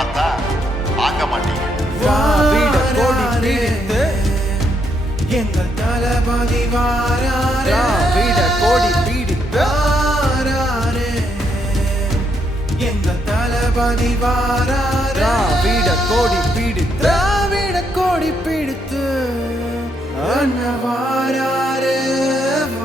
பார்த்தா வாங்க மாட்டீங்க. திராவிட கொடி பிடித்து எங்கள் தளபதி வாராரே. திராவிட கொடி பிடித்து வாராரே. எங்கள் தளபதி வாராரே. திராவிட கொடி பிடித்து. திராவிட கொடி பிடித்து அண்ணன் வாராரே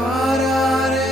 வாராரே.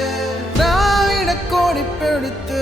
திராவிட கொடி பிடித்து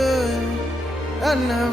அண்ணன்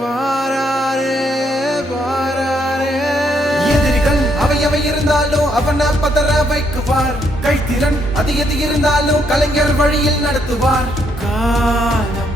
இருந்தாலும் அவனை பதற வைக்குவார். கைத்திறன் அது எது இருந்தாலும் கலைஞர் வழியில் நடத்துவார். காலம்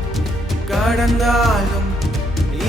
கடந்தாலும்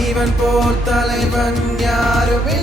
இவன் போல் தலைவன் யாருமே